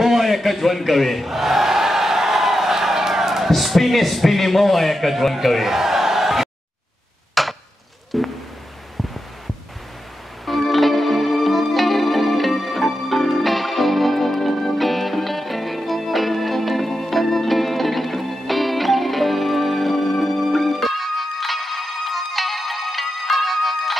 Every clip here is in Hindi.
Moya ka jwan kawe Spini spini moya ka jwan kawe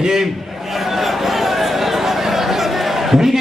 Game.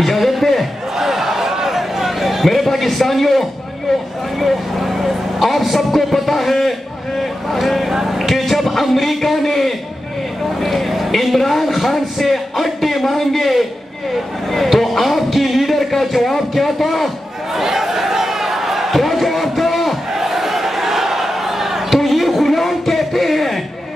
इजाजत दे मेरे पाकिस्तानियों आप सबको पता है कि जब अमेरिका ने इमरान खान से अड्डे मांगे तो आपकी लीडर का जवाब क्या था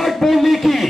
नॉट बोलने की।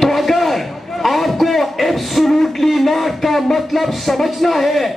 तो अगर आपको एब्सोल्युटली नॉट का मतलब समझना है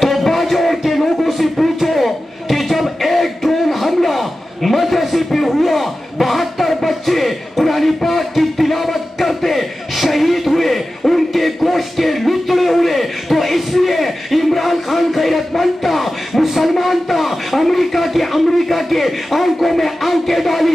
तो बाजोड़ के लोगों से पूछो कि जब एक ड्रोन हमला मदरसे पे हुआ, बहत्तर बच्चे कुरानी पाक की तिलावत करते शहीद हुए, उनके गोश्त के लुतड़े उड़े तो इसलिए इमरान खान गैरतमंद था मुसलमान था, अमेरिका के अमेरिका के आँखों में आँखें डाली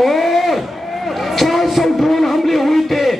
और 400 ड्रोन हमले हुए थे।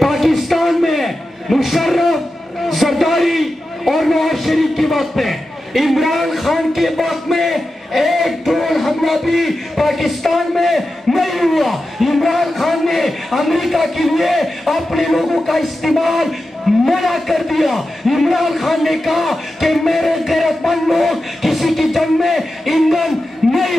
पाकिस्तान में मुशर्रफ, जरदारी और नवाज़ शरीफ के वक्त में। इमरान खान के वक्त में एक ड्रोन हमला भी पाकिस्तान में नहीं हुआ। इमरान खान ने अमेरिका के लिए अपने लोगों का इस्तेमाल मना कर दिया। इमरान खान ने कहा कि मेरे गैरतमंद लोग किसी की जंग में ईंधन नहीं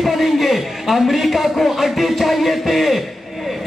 बनेंगे। अमेरिका को अड्डे चाहिए थे।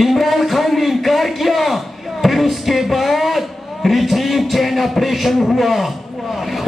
इमरान खान ने इनकार किया। फिर उसके बाद रिजीम चैन ऑपरेशन हुआ।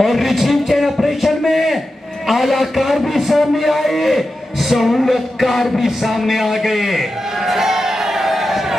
और रिजीम चैन ऑपरेशन में आलाकार भी सामने आए सहूलतकार भी सामने आ गए।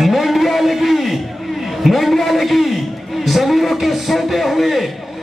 मंडिया लगी मंडिया लगी, जमीनों के सौदे हुए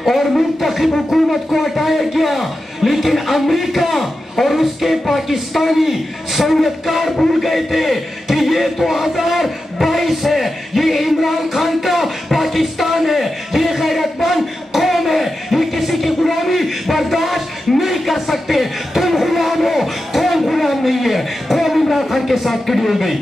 और मुंतखब हुकूमत को हटाया गया। लेकिन अमेरिका और उसके पाकिस्तानी सहूलतकार भूल गए थे कि ये 2022 है, ये इमरान खान का पाकिस्तान है, ये गैरतमंद कौम है, ये किसी की गुलामी बर्दाश्त नहीं कर सकते। तुम गुलाम हो कौन गुलाम नहीं है कौन इमरान खान के साथ खड़ी हो गई।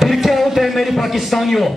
फिर क्या होता है मेरे पाकिस्तानियों?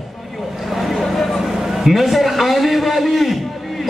नज़र आने वाली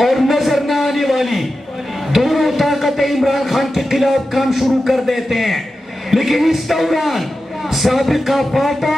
और नज़र न आने वाली दोनों ताकतें इमरान खान के खिलाफ काम शुरू कर देते हैं। लेकिन इस दौरान सबका पाटा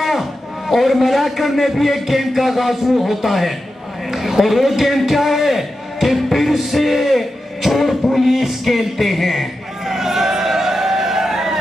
और मलाकर में भी एक गेम का आगाज़ होता है। और वो गेम क्या है कि फिर से चोर पुलिस खेलते हैं।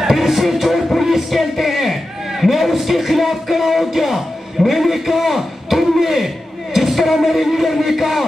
फिर से चोर पुलिस खेलते हैं। मैं उसके खिलाफ खड़ा हो गया। मैंने कहा, तुमने जिस तरह मेरे लीडर ने कहा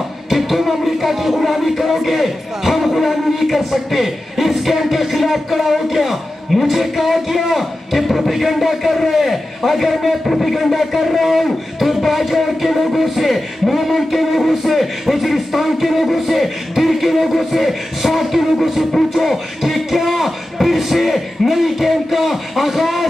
तुम अमेरिका की गुलामी करोगे, हम गुलामी नहीं कर सकते। इस गेम के खिलाफ खड़ा हो गया। मुझे कहा गया कि प्रोपिगंडा कर रहे हैं। अगर मैं प्रोपिगंडा कर रहा हूँ तो बाज़ार के लोगों से मोमन के लोगों से वजीरिस्तान के लोगों से, दिल के लोगों से, साथ के लोगों से पूछो कि क्या फिर से नई गेम का आगाज़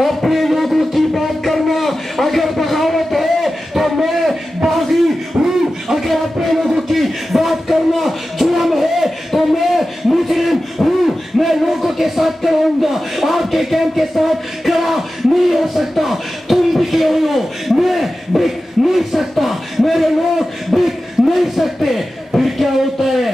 अपने लोगों की बात करना अगर बगावत है तो मैं बागी हूँ। अगर अपने लोगों की बात करना जुलम है तो मैं मुजरिम हूँ। मैं लोगों के साथ कराऊँगा। आपके कैंप के साथ करा नहीं हो सकता। तुम भी क्यों हो? मैं बिक नहीं सकता। मेरे लोग बिक नहीं सकते फिर क्या होता है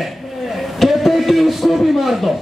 कहते हैं कि इसको भी मार दो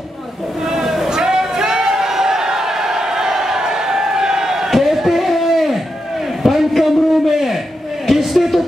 कहते हैं बंद कमरों में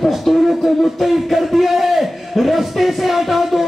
तो को मुतैद कर दिया है। रास्ते से हटा दो।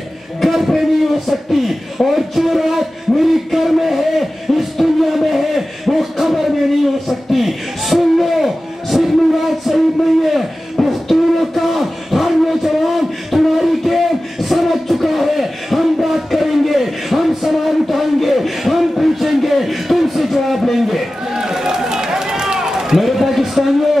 मेरे पाकिस्तानियों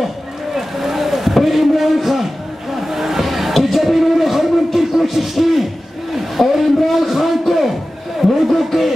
फिर इमरान खान, कि जब इन्होंने हर मुमकिन कोशिश की और इमरान खान को लोगों के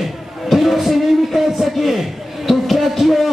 दिलों से नहीं निकाल सके तो क्या किया?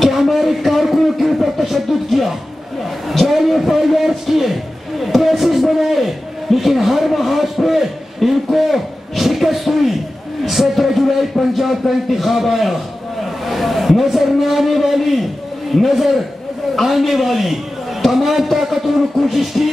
कि हमारे कारकुनों के ऊपर तशद किया। जाली फाइवर्स किए प्रेसिस बनाए, लेकिन हर महाज पे इनको शिकस्त हुई। सत्रह जुलाई पंजाब का इंतखाब आया। नज़र न आने वाली नज़र आने वाली तमाम ताकतों ने कोशिश की,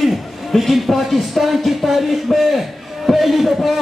लेकिन पाकिस्तान की तारीख में पहली दफ़ा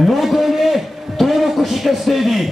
लोगों ने दोनों को शिकस्त दे।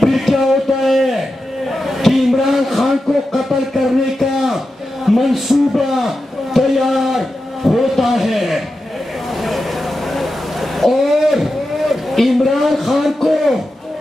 फिर क्या होता है कि इमरान खान को कत्ल करने का मंसूबा तैयार होता है। और इमरान खान को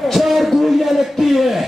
चार गोलियाँ लगती है।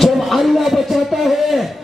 जब अल्लाह बचाता है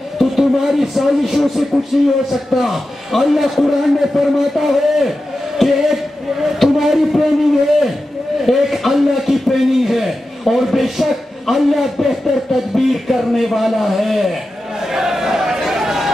साजिशों से कुछ नहीं हो सकता। अल्लाह कुरान में फरमाता है कि एक तुम्हारी प्लानिंग है, एक अल्लाह की प्लानिंग है, और बेशक अल्लाह बेहतर तदबीर करने वाला है।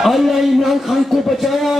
अल्लाह इमरान खान को बचाया,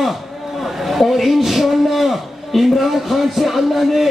और इंशाल्लाह इमरान खान से अल्लाह ने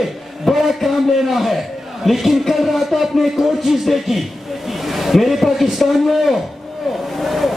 बड़ा काम लेना है। लेकिन कल रात आपने एक और चीज़ देखी। मेरे पाकिस्तानियों,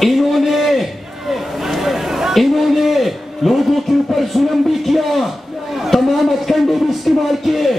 इन्होंने इन्होंने लोगों के ऊपर जुल्म भी किया। तमाम हथकंडे भी इस्तेमाल किए।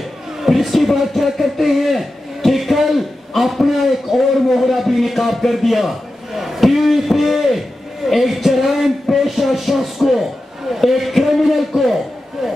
फिर इसके बाद क्या करते हैं कि कल अपना एक और मोहरा भी निकाब कर दिया। टीवी पे एक जराइम पेशा शख्स को, एक क्रिमिनल को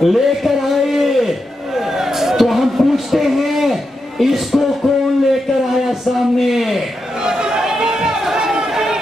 लेकर आए। तो हम पूछते हैं, इसको कौन लेकर आया सामने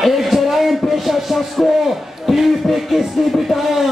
एक जराइम पेशा शख्स को टीवी पे किसने बिठाया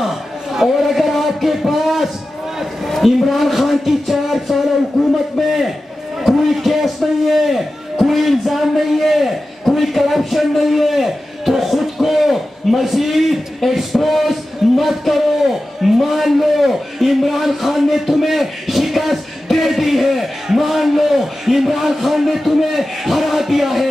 और अगर आपके पास इमरान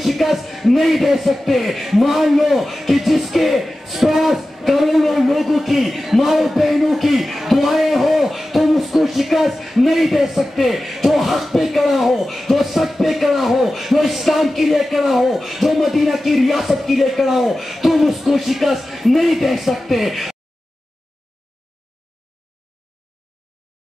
शिकस्त नहीं दे सकते। मान लो कि जिसके पास करोड़ों लोगों की माओ बहनों की दुआएँ हो, तुम उसको शिकस्त नहीं दे सकते। जो हक पे खड़ा हो, जो सच पे खड़ा हो, जो इस्लाम के लिए खड़ा हो, जो मदीना की रियासत के लिए खड़ा हो, तुम उसको शिकस्त नहीं दे सकते।